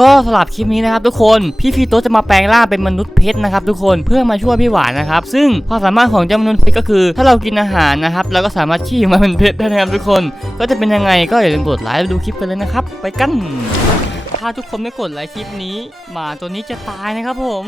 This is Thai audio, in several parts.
ก็สำหรับคลิปนี้นะครับทุกคนพี่ฟีโตจะมาแปลงร่างเป็นมนุษย์เพชรนะครับทุกคนเพื่อมาช่วยพี่หวานนะครับซึ่งความสามารถของเจ้ามนุษย์เพชรก็คือ ถ้าเรากินอาหารนะครับเราก็สามารถขี้มาเป็นเพชรได้นะครับทุกคน ก็จะเป็นยังไงก็อย่าลืมกดไลค์ไปดูคลิปกันเลยนะครับไปกันถ้าทุกคนไม่กดไลค์คลิปนี้หมาตัวนี้จะตายนะครับผม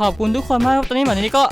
ขอบคุณทุกคนมากครับตอนนี้หมาตัวนี้ก็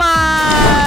บาย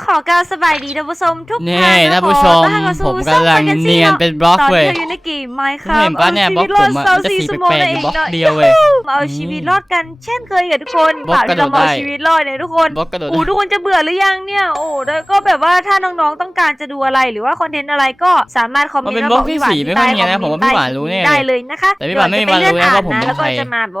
ขอกล่าวสบายดีท่านผู้ชมทุกนี่ท่านท่านผู้ชมขอต้อนรับสู่ผมกำลังช่อเนียนเป็นบล็อกตอนเว้ยที่เราอยู่ในเกมไมค์คเห็นปะเนี่ยบล็อกผมอะมันจะสีแปลกๆอยู่บล็อกเดียวเว้ยมาเอาชีวิตรอดกันเช่นเคยกับทุกคนบล็อกกระโดดเรามาเอาได้ชีวิตรอดเนี่ยทุกคนบล็อกกระโดดโอ้ทุกคนจะเบื่อหรือยังเนี่ยโอ้แล้วก็แบบว่าถ้าน้องๆต้องการจะดูอะไรหรือว่าคอนเทนต์อะไรก็สามารถคอมเมมันนเป็นต์บล็อกมาที่พี่หวานสีไม่ค่อยเนียนนะผมว่าพี่หวานรู้แน่เลยได้เลยนะคะแต่พี่หวานไม่มีเดี๋ยวันรู้นะจว่าผมไปเป็นแล้วก็ใครจะมาแบบ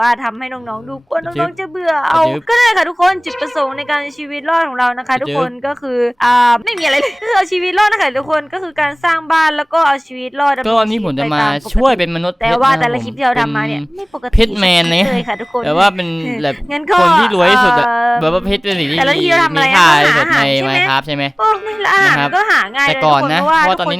ว่าทำให้น้องๆดูกลัวจึ๊น้องบๆจะเบื่อเอาจึ๊บก็ได้ค่ะทุกคนจุดประสงค์ในการชีวิตรอดของเรานะคะ ทุกคนก็คืออ่าไม่มีอะไรเลยคือเอาชีวิตรอดนะคะทุกคนก็คือการสร้างบ้านแล้วก็เอาชีวิตรอดดำเก็วันนี้ผมจะมาชีวิตไปตปกติช่วยเป็นมนุษย์เพแต่ชรว่านะแต่ละผมคลิปที่เราทำมาเนี่ยป็ไม่ปกติเพชรแมนเนี่ย เลยค่ะทุกคนแบบว่าเป็นแบบงั้นก็คนที่รวยที่สุดอะเอ่อแบบว่าเพชรเป็นสิ่งที่แต่ละทีเราทำอะไรมีค่าอะที่สุดในหาอาหารใช่ไหม ไมครับใช่ไหม โอ้ไม่ละอาหารนะครับก็หาง่ายแต่เลยก่อนทุนะคเพราะว่าทุกตอนนี้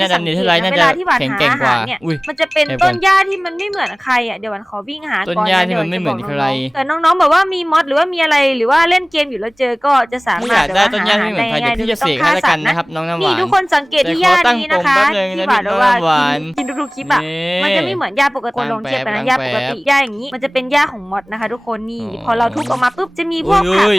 คน่าจะสังนิเกเทตศไลท์น่าเวจะลาที่หวานแข็งหาแกร่งอากว่าหารเนี่ยอุ้ยมันจะเป็นไอ้บอลต้นหญ้าที่มันไม่เหมือนใครอะเดี๋ยวหวันขอวิ่งหาต้นก่อนหญ้านะที่มันไม่เหมือนดี๋ยวใครจะบกน้องๆแต่น้องๆแบบว่ามีมอดหรือว่ามีอะไรหรือว่าเล่นเกมอยู่แล้วเจอก็จะสาไม่มารอถยากได้แบบว่ต้นหญ้าที่ไม่เหมือนใครเดี๋ยวพี่จะเสกให้แล้วกันนะครับ น้องน้ำหนี่วานทุกคนสังเกตที่หญ้านี้นะคะแต่ขอตั้งปมแป๊บนึงนะที่หวานพี่ว่าน้ำหวานกินทุกๆคลิปอะมันจะไม่เหมือนหญ้าปกติคนลองเทียบกันนะหญ้าปกติหญ้าอย่างนี้ มันจะเป็นหญ้าของมอดนะคะ ทุกคนนี่อ๋อพอเราทุบออกมาปุ๊บจะมีพวกอุ้ผักย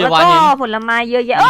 แล้วหวานก็เห็นผลไม้เยอะแยะโอ้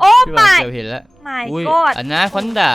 โอ้พี่หวาน my เกือบเห็นแล้ว my อุ้ย god อันนาคอนดา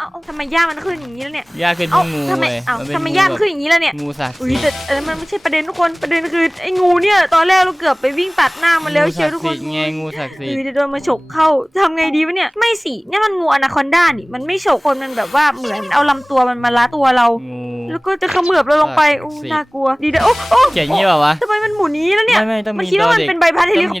เอ้าเอ้าเอ้าทำไมหญ้ามันขึ้นอย่างนี้แล้วเนี่ยยากขึ้นเอ้าที่งูทำไมเลยเอ้ามันเป็นทำไมงูหญ้ามันแบบขึ้นอย่างนี้แล้วเนี่ย งูศักดิ์อุ้ยสิทแต่ธิ์เออมันไม่ใช่ประเด็นทุกคนประเด็นคือไอ้งูเนี่ยตอนแรกเราเกือบไปวิ่งตัดหน้ามันแล้วเชียวทุกคนงูศัดิ์สิทธิ์ไงงูศักดิ์สิทเออธิ์จะโดนมาฉกเข้าทำไงดีวะเนี่ยไม่สิเนี่ยมันงูอนาคอนด้านี่มันไม่ฉกคนมันแบบว่าเหมือนเอาลำตัวมันมาลัดตัวเรา งู แล้วก็จะเขมือบเราลงไปโอ้ศักดิ์สิทธิ์น่ากลัวดีเด้อโอ้โอ้เขียนงี้เปล่าวะทำไมมันหมุนนี้แล้วเนี่ยไม่ไม่ต้องมันมีคิดว่ามันด็กเป็นใบพัดเฮลิคอป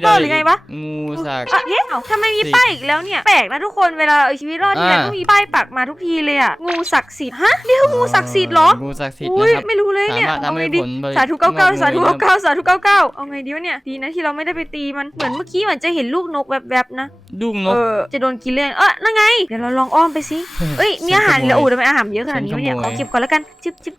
เตอร์หรือไงวะ งูศักดิ์อะเฮ้ยเอ้าทำไมมีสิป้ายอีกแล้วเนี่ย แปลกนะทุกคน เวลาเอาชีวิตรอดที่ไหนอ่า ก็มีป้ายปักมาทุกทีเลยอะงูศักดิ์สิทธิ์ฮะนี่คืองูศักดิ์สิทธิ์เหรองูศักดิ์สิทธิ์อุ้ยนะครับ ไม่รู้เลยเนี่ยสามารถเอาทำไงให้ดีผลผลิตสาธุเก้าเก้างอกสาธุเงยเก้าเก้าสาธุเก้าเก้าเอาไงดีวะเนี่ยดีนะที่เราไม่ได้ไปตีมันเหมือนเมื่อกี้เหมือนจะเห็นลูกนกแวบๆนะลูกนเอกอจะโดนกินเล่นเออนั่นไงเดี๋ยวเราลองอ้อมไปสิเอ้ยมีอาหารแล้วโอ้ทำไมอาหารเยอะขนาดนี้วะเนี่ยฉันขขอโมยเก็บก่อนแล้วกันจิบจิบ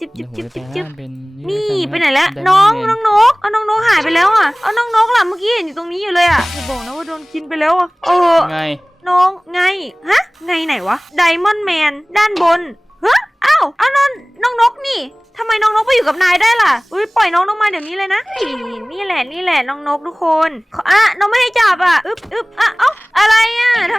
จิบจิบจิบจิบจิบเป็นนี่ไปไหนแล้วน้องน้องนกเอาน้องนกหายไปแล้วอะเอาน้องนกล่ะเมื่อกี้เห็นอยู่ตรงนี้อยู่เลยอะอย่าบอกนะว่าโดนกินไปแล้วอะเออไง น้องไง ฮะ ไงไหนวะไดมอนด์แมนด้านบนเฮ้อ้าวเอาน้อน น้องนกนี่ทำไมน้องนกไปอยู่กับนายได้ล่ะ อุ้ยปล่อยน้องนกมาเดี๋ยวนี้เลยนะนี่นี่แหละนี่แหละน้องนกทุกคนขออะน้องไม่ให้จับอะอึ๊บอึ๊บอะเอ้าอะไรอะทำ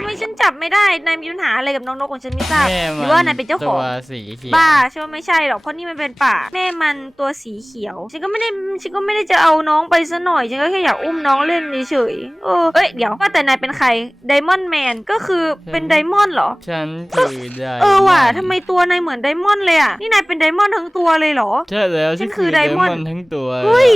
ไมฉันจับไม่ได้นายมีปัญหาอะไรกับน้องนกของฉันไม่ทราบแม่หรือว่านายเป็นเจ้าของตัวสีเขียวบ้าใช่ว่าไม่ใช่หรอกเพราะนี่มันเป็นป่าแม่มันตัวสีเขียวฉันก็ไม่ได้ฉันก็ไม่ได้จะเอาน้องไปซะหน่อยฉันก็แค่อยากอุ้มน้องเล่นเฉยๆเออเอ้ยเดี๋ยวว่าแต่นายเป็นใครไดมอนด์แมนก็คือเป็นไดมอนด์เหรอฉันคือได้เออว่ะทำไมตัวนายเหมือนไดมอนด์เลยอะนี่นายเป็นไดมอนด์ทั้งตัวเลยเหรอ ใช่แล้วฉันคือไดมอนด์ทั้งตัวเฮ้ย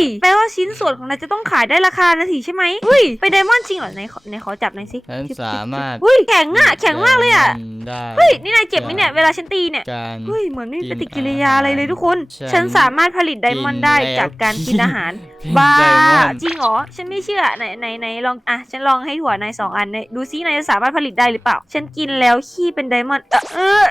แปลว่าชิ้นส่วนของนายจะต้องขายได้ราคานะสิใช่ไหมเฮ้ยเป็นไดมอนด์จริงเหรอไหนขอไหนขอจับหน่อยสิฉันสามารถเฮ้ยแข็งอะแข็งมากเลยอะ ได้ เฮ้ย นี่นายเจ็บไหมเนี่ย เวลาฉันตีเนี่ย การ เฮ้ย เหมือนไม่มีกิปนฏิกิริยาอะไรเลยทุกคน ฉันฉันสามารถผลิตไดมอนด์ได้กินแล้วจากการกินกินอาหารเป็นบ้า ไดมอนด์ จริงเหรอ ฉันไม่เชื่อไหนไหนไหนลอง อะ ฉันลองให้ถั่วนายสองอันเนี่ยดูซินายจะสามารถผลิตได้หรือเปล่า ฉันกินแล้วขี้เป็นไดมอนด์ เออเออ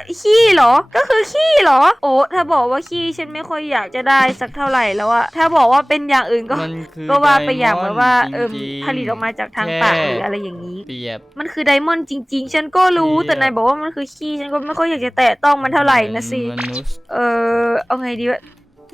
ขี้เหรอ ก็คือขี้เหรอ โอ้ ถ้าบอกว่าขี้ฉันไม่ค่อยอยากจะได้สักเท่าไหร่แล้วอะถ้าบอกว่าเป็นอย่างอื่นก็ มันคือก็ว่าไปอย่างไดมแบนด์บว่าเอิมจริงๆผลิตออกมาจากทางแค่ปากหรืออะไรอย่างนี้ เปรียบ มันคือไดมอนด์จริง ๆ ฉันก็รู้เปรียบแต่นายบอกว่ามันคือขี้ฉันก็ไม่ค่อยอยากจะแตะต้องมันเท่าไหร่นะสิ มนุษย์เออเอาไงดีวะ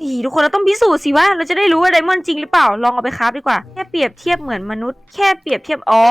อีทุกคนเราต้องพิสูจน์สิว่าเราจะได้รู้ว่าไดมอนด์จริงหรือเปล่าลองเอาไปคราฟดีกว่าแค่เปรียบเทียบเหมือนมนุษย์แค่เปรียบเทียบอ๋อ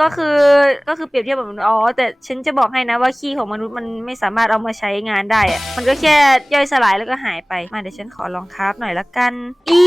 ก็คือก็คือเปรียบเทียบเหมือนมนุษย์อ๋อแต่ฉันจะบอกให้นะว่าขี้ของมนุษย์มันไม่สามารถเอามาใช้งานได้อะมันก็แค่ย่อยสลายแล้วก็หายไปมาเดี๋ยวฉันขอลองคราฟหน่อยละกัน อี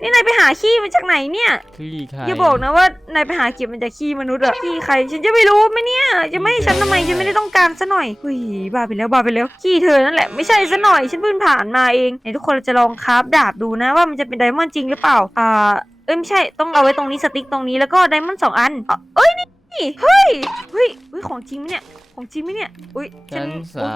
นี่นายไปหาขี้มาจากไหนเนี่ยคลี่คลายอย่าบอกนะว่านายไปหาเก็บมันจากขี้มนุษย์อะขี้ใครฉันจะไม่รู้ไหมเนี่ยจะไม่ให้ฉันทำไมฉันไม่ได้ต้องการซะหน่อยเฮ้ยบ้าไปแล้วบ้าไปแล้วขี้เธอนั่นแหละไม่ใช่ซะหน่อยฉันเพิ่งผ่านมาเองไหนทุกคนเราจะลองคราฟดาบดูนะว่ามันจะเป็นไดมอนด์จริงหรือเปล่า อ่า เอ้ยไม่ใช่ ต้องเอาไว้ตรงนี้สติ๊กตรงนี้แล้วก็ไดมอนด์สองอันอะเอ้ยนี่นี่ เฮ้ย เฮ้ยเฮ้ยของจริงไหมเนี่ย ของจริงไหมเนี่ย อุ้ยฉัฉันนอุ๊สาย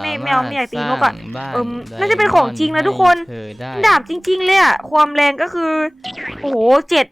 ไม่มารถไม่เอาไม่อยากตีนกอะสร้างบ้านเอิ่มไดน่าจะเป็นของจริงนะทุกคน ให้เธอได้ดาบจริง ๆ เลยอะความแรงก็คือ โอ้โหเจ็ด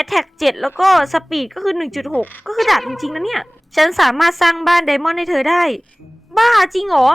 attack 7แล้วก็ speed ก็คือ 1.6 ก็คือดาบจริงๆนะเนี่ย ฉันสามารถสร้างบ้านไดมอนด์ให้เธอได้ บ้าจริงเหรอ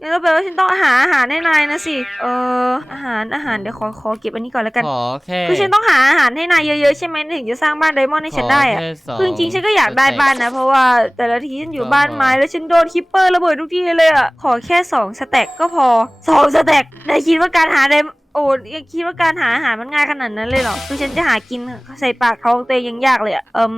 งั้นก็แปลว่าฉันต้องหาอาหารให้นายนะสิเอออาหารอาหารเดี๋ยวขอขอเก็บอันนี้ก่อนแล้วกัน ขอแค่คือฉันต้องหาอาหารให้นายเยอะๆใช่ไหมถึงจะสร้างบ้านไดมอนด์ให้ฉันได้อะขแค่สงคือจริงๆฉันก็อยากได้บ้านนะ เพราะว่าแต่ละทีฉันอยู่ก็บ้านไม้แล้วฉันโดนคิปเปอร์ระเบิดทุกทีเลยอะขอแค่สองสแต็กก็พอสองสแต็กนายคิดว่าการหาได โอ้ยังคิดว่าการหาอาหารมันง่ายขนาดนั้นเลยเหรอคือฉันจะหากินใส่ปากท้องตัวเองยังยากเลยอะเอิม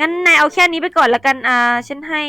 งั้นนายเอาแค่นี้ไปก่อนละกันอ่าฉันให้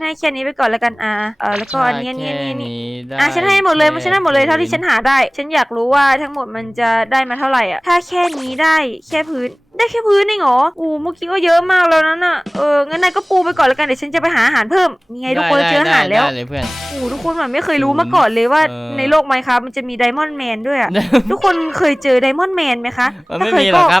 นายแค่นี้ไปก่อนละกันอ่าเออแล้วก็อันนี้อันนี้อันนี้อันนี้ได้อะฉันให้หมดเลยมันฉันให้หมดเลยเท่าที่ฉันหาได้ ฉันอยากรู้ว่าทั้งหมดมันจะได้มาเท่าไหร่อะถ้าแค่นี้ได้แค่พื้น ได้แค่พื้นเองเหรออู้เมื่อกี้ก็เยอะมากแล้วนั่นน่ะ เออ งั้นนายก็ปูไปก่อนแล้วกันเดี๋ยวฉันจะไปหาอาหารเพิ่มนี่ไงทุกคนได้เจออาหารแล้ว ได้ได้เลยเพื่อนอู้ทุกคนมันไม่เคยรู้มาก่อนเลยว่าเออ ในโลกไมครับมันจะมีไดมอนด์แมนด้วยอะ ทุกคนเคยเจอไดมอนด์แมนไหมคะ มันถ้าไม่เคยมีหรก็อกครับ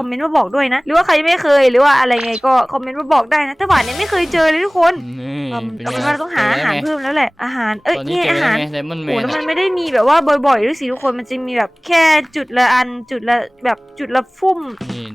คอมเมนต์มาบอกด้วยนะ หรือว่าใครไม่เคยหรือว่าอะไรไงก็คอมเมนต์มาบอกได้นะ แต่หวานเนี่ยไม่เคยเจอเลยทุกคนนี่เอิ่มเป็นเอาไงเป็นว่าเราต้องหาอาหารจเพิ่มแล้วแหละ อาหาร เอ้ยตอนนี่นี้เจออาแล้วหารไงไดมอนด์แมโอ้น แล้วมันไม่ได้มีแบบว่าบ่อยๆด้วยสิทุกคน มันจะมีแบบแค่จุดละอัน จุดละแบบจุดละฟุ่ม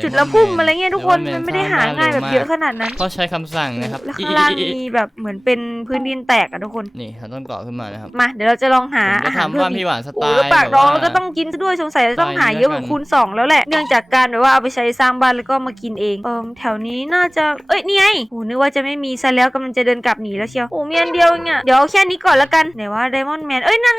จุดละพุ่มอะไรเงี้ยทุกคนมันไม่ได้หาง่ายแบบเยอะขนาดนั้นเขาใช้คำสั่งนะครับแล้วข้างล่างมีแบบเหมือนเป็นพื้นดินแตกอะทุกคนนี่เราต้องเกาะขึ้นมานะครับมาเดี๋ยวเราจะลองหาผมอาจะหารทำเพิ่ว่ามอีพี่กหวานสไตโอ้ล์แล้วปากแบบร้องว่าแล้วก็ต้องกินซะด้วยสงสัยจะต้องหาเยอะกว่าสไตล์นี้แล้วกันคูณสองแล้วแหละเนื่องจากการแบบว่าเอาไปใช้สร้างบ้านแล้วก็มากินเองเอิมแถวนี้น่าจะเอ้ยนี่ไงโอ้นึกว่าจะไม่มีซะแล้วกำลังจะเดินกลับหนีแล้วเชียวโอ้มีอันเดียวเองอะเดี๋ยวเอาแค่นี้ก่อนละกันไหนว่าไดมอนด์แมนเอ้ยนั่น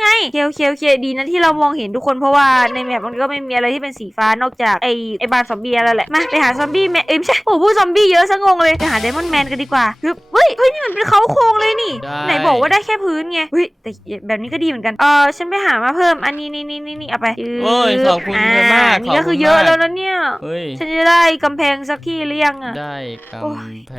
ไงเคโอเคโอเคดีนะที่เรามองเห็นทุกคนเพราะว่าในแมปมันก็ไม่มีอะไรที่เป็นสีฟ้านอกจากไอไอบานซอมบี้แล้วแหละมาไปหาซอมบี้แมนเอ้ยไม่ใช่โอ้ผู้ซอมบี้เยอะซะงงเลยไปหาไดมอนด์แมนกันดีกว่าฮึบเฮ้ยเฮ้ยนี่มันเป็นเขาโครงเลยนี่ ได้ ไหนบอกว่าได้แค่พื้นไงเฮ้ยแต่แบบนี้ก็ดีเหมือนกันเออฉันไปหามาเพิ่มอันนี้นี่นี่นี่นี่เอาไปโอ้ยขอบคุณอ่มากนี่ก็ขอบคุณคือเยอะมาก แล้วนะเนี่ย เฮ้ย ฉันจะได้กำแพงสักที่หรือยังอะได้กโอ้ยำแพ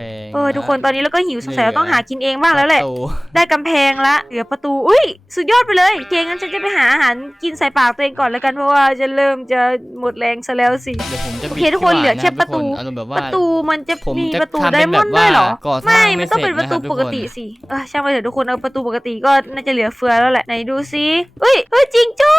งเออทุกคนตอนนี้เราก็หิวสงสัยเหลือเราต้องหากินเองบ้างแล้วแหละ ประตูได้กำแพงละเหลือประตู อุ้ย สุดยอดไปเลยโอเคงั้นฉันจะไปหาอาหารกินใส่ปากตัวเองก่อนแล้วกันเพราะว่าจะเริ่มจะหมดแรงซะแล้วสิ เดี๋ยวผมจะโอบิดเคทุกคนพี่เหลือแค่วาประตูอารมณ์แบบปว่าระตูมันจะผมมีจะประตูทำไดเป็นมแบอนบด์ด้วยเหรอว่าก่อสร้างไม่ไม่มันต้องเป็นเสร็ปจระตูนะครับปกติทุกคนสิเออช่างไปเถอะทุกคนเอาประตูปกติก็น่าจะเหลือเฟือแล้วแหละไหนดูซิเฮ้ยเฮ้ยจิงโจ้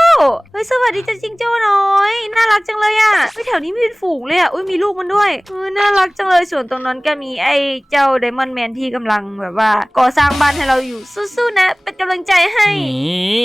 เฮ้ยสวัสดีจ้าจิงโจ้น้อย น่ารักจังเลยอะเฮ้ยแถวนี้มีเป็นฝูงเลยอะอุ้ยมีลูกมันด้วยเออน่ารักจังเลยส่วนตรงนั้นก็มีไอ้เจ้าไดมอนด์แมนที่กำลังแบบว่า ก่อสร้างบ้านให้เราอยู่สู้ๆนะ เป็นกำลังใจให้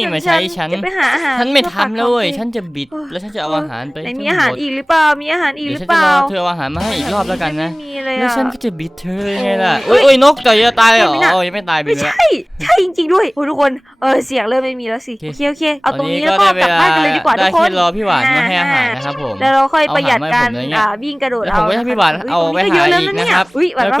นี่มาใช้ฉันจะไปหาอาหารฉันไม่พื่อฝากทำแล้วเว้ยท้องฉันจะบิดเออแล้วฉันจะเอาอาหารไปไหนมีทั้งอาหารหมดอีกหรือเปล่ามีอาหารอีกหเดี๋ยรืวอฉันเปจะรล่าอเธอเอาอาหารมาให้อีกรอบแล้วกันนะไม่มีเลย แล้วอะ ฉันก็จะบิดเธอยังไงล่ะโอ้อุ้ยยอุ้ยนกจ่อยจะตายเลยเหรอไม่น่า โอ้ยยังไม่ตายบิไม่นแล้วใช่ ใช่จริงๆด้วยโอ้ทุกคนเออเสียงเริ่มไม่มีแล้วสิโอโอเค เคโอเคเอาตรงนี้วัแล้วก็กลับบ้านกันเลยดีกว่าทุได้กคนแค่รอพี่หวานมาให้อาหารนะครับผม แล้วเราค่อยเอาประหยัดหามาให้การผมเลยเนี่ยอ่าวิ่งกระโดดแล้วเอาผมก็ให้พี่หวานะคะเอาไปฮ้ยหาตรงอีนี้กก็เยอะนะครับแล้วนะเนี่ยอุ๊ยหวานแล้วว่า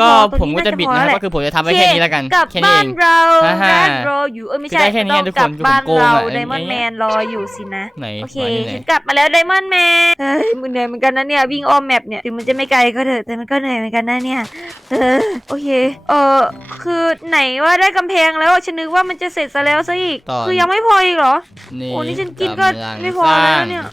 ก็พอตรงผมก็จะบิดานะครับแหก็ละคือผมจะทำไว้โอเคแค่นี้แล้วกันกลับแค่นี้บ้าเอนง เราอ่าฮะบ้านรออยู่เออไม่ใช่จะได้แค่นี้ต้องทุกกคลันบบ้านคือผมโกงเราอะไดมอนด์อย่างแมเงี้ยนรออยู่สินะ ไหนโอเควางที่ไหน ฉันกลับมาแล้วไดมอนด์แมนเฮ้ยมันเหนื่อยเหมือนกันนะเนี่ยวิ่งอ้อมแมปเนี่ยถึงมันจะไม่ไกลก็เถอะแต่มันก็เหนื่อยเหมือนกันนะเนี่ย เออ โอเค เออคือไหนว่าได้กำแพงแล้วฉันนึกว่ามันจะเสร็จซะแล้วซะอีก ตอน คือยังไม่พออีกเหรอ นี่โอ้นี่ฉันกินก็กำลังไม่พอสร้าแล้วงเนี่ย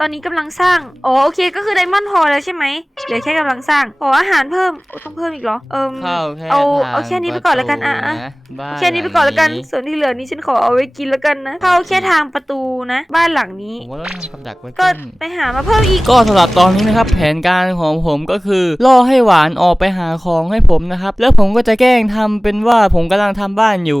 ตอนนี้กำลังสร้าง อ๋อโอเคก็คือไดมอนด์พอแล้วใช่ไหมเหลือแค่กำลังสร้าง ขออาหารเพิ่มโอ้ต้องเพิ่มอีกเหรอ เอิม เข้าแค่เอาทงเอาแค่นี้ไปก่อนแล้วกันอะปรอะตูบ้าแค่นี้ไปก่อนแล้วกันหงส่วนที่เหลือนี้ฉันขอเอาไว้กินแล้วกันนะ เข้าแค่ทางประตูนะ บ้านหลังนี้ ผมว่าต้องทำกับดักไว้ก็ก่อนไปหามาเพิ่มอีก ก็สำหรับตอนนี้นะครับแผนการของผมก็คือล่อให้หวานออกไปหาของให้ผมนะครับ แล้วผมก็จะแกล้งทำเป็นว่าผมกำลังทำบ้านอยู่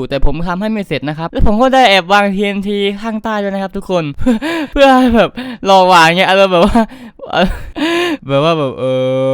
แต่ผมทำให้ไม่เสร็จนะครับ แล้วผมก็ได้แอบวาง TNT ข้างใต้ด้วยนะครับ ทุกคน เพื่อแบบหลอกวางเงี้ยอารมณ์แบบว่า แบบว่าแบบเอ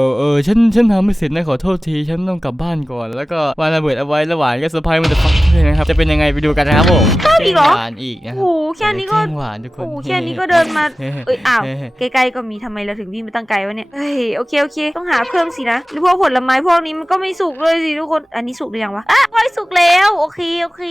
อเออฉันฉันทำไม่เสร็จนะขอโทษทีฉันต้องกลับบ้านก่อน แล้วก็วางระเบิดเอาไว้แล้วหวานก็เซอร์ไพรส์มันจะฟักเลยนะครับจะเป็นยังไงไปดูกันนะครับผมเพิ่มอีกเหรอหวานอีกนะคโอ้รับโหแค่นี้ก็แกล้งหวานทุกคนโอ้โหแค่นี้ก็เดินมาเอ้ยอ้าวใกล้ๆก็มีทำไมเราถึงวิ่งมาตั้งไกลวะเนี่ยเฮ้ยโอเคโอเคต้องหาเพิ่มสินะหรือพวกผลไม้พวกนี้มันก็ไม่สุกเลยสิทุกคนอันนี้สุกหรือยังวะอะค่อยสุกแล้วโอเคโอเค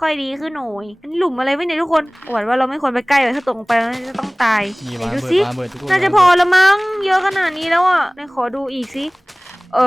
ค่อยดีขึ้นหน่อยอันนี้หลุมอะไรไว้เนี่ยทุกคนหวังว่าเราไม่ควรไปใกล้เลยถ้าตกลงไปแล้วจะต้องตายนี่ไหนวางดูเบิดสิวางเบิดทุกคนน่าจะพอละมั้ง เยอะขนาดนี้แล้วอะไหนขอดูอีกสิ เอ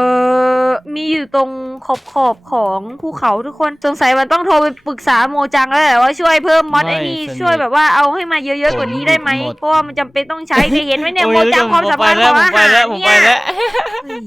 อมีอยู่ตรงขอบขอบๆของภูเขาทุกคน สงสัยมันต้องโทรไปปรึกษาโมจังแล้วแหละว่าช่วยเพิ่มมอดไอ้นี่ช่วยแบบว่าเอาให้มาเยอะๆกว่านี้ได้ไหมเพราะว่ามันจำเป็นต้องใช้เคยเห็นไหมเนี่ยโอ้โมจังความสามารถของอาผมไปหารแล้วผมไปเนี่ยแล้วเฮ้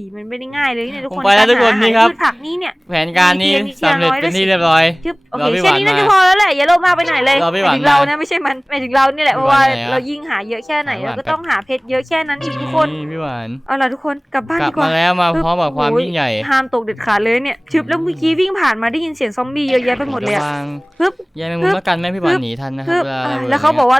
ยมันไม่ได้ง่ายเลยเนี่ยทุกผคมนไปแล้วทุกคนารหานี่ครับ พืชผักนี่เนี่ย แผนการนี้มีเทียนสำเร็จมีเทียนน้อยด้วยเป็นที่สิเรียบร้อย ชึบโอรอเคพี่แค่นี้หวานน่าจะมาพอแล้วแหละอย่าโลภมากไปไหนเลยรอพี่หหมาายนวถึงเรามานะไม่ใช่มันหมายถึงเรานี่แหละเพพี่ราะหวาว่านไหนอะเรายิ่งหาเยอะแค่ไหนหาหวาน เราก็แป๊บต้องหาเพชรเยอะแค่นั้นอีกทุกคนนี่พี่หวาน เอาล่ะทุกคนกลับบ้านกลัดีบกว่ามาแล้วมาพร้อมกับความโอ้ยยิ่งใหญ่ห้ามตกเด็ดขาดเลยเนี่ยชึบแล้วเมื่อกี้วิ่งผ่านมาได้ยินเสียงซอมบี้เยอะแยะไปหมดเลยอะระวังฮึบยายแมงมุมแล้วกันแม่พี่บอลฮึบหนีทันนะครัคืบอเวลาอ่าระบิดแล้วเขานี่ยบอกว่า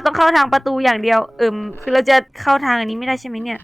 ต้องเข้าทางประตูอย่างเดียว เอิมคือเราจะเข้าทางอันนี้ไม่ได้ใช่ไหมเนี่ย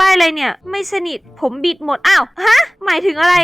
ป้ายอะไรเนี่ย ไม่สนิทผมบิดหมด อ้าว ฮะ หมายถึงอะไร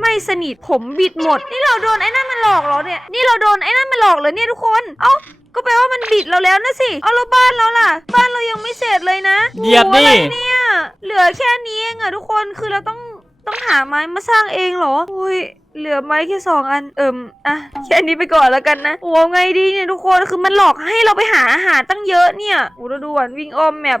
ไม่สนิทผมบิดหมด นี่เราโดนไอ้นั่นมันหลอกเหรอเนี่ย นี่เราโดนไอ้นั่นมันหลอกเหรอเนี่ยทุกคน เอ้า ก็แปลว่ามันบิดเราแล้วนะสิเอาแล้วบ้านเราล่ะ บ้านเรายังไม่เสร็จเลยนะเหยียบดิ โอ้โหอะไรเนี่ย เหลือแค่นี้เองอะทุกคนคือเราต้องต้องหาไม้มาสร้างเองเหรออุ้ยเหลือไม้แค่สองอันเอิมอะแค่นี้ไปก่อนแล้วกันนะโอ้ไงดีเนี่ยทุกคนคือมันหลอกให้เราไปหาอาหารตั้งเยอะเนี่ยโอ้เราดูหวานวิ่งอ้อมแมป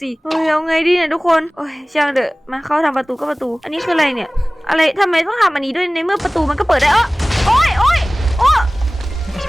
สิเฮ้ยเอาไงดีเนี่ยทุกคนโอ้ยช่างเถอะมาเข้าทางประตูก็ประตู อันนี้คืออะไรเนี่ย อะไรทำไมต้องทำอันนี้ด้วยในเมื่อประตูมันก็เปิดได้เออโอ้ยโอ้ยโอ้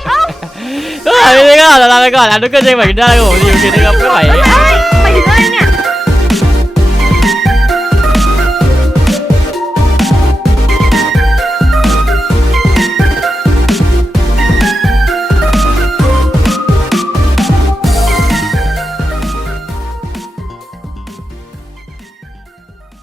เอ อไม่ได้ก็ลาไปก่อนนะทุกคนเจอกันใหม่กันได้ครับผมดีโอเคนะครับไม่ไหว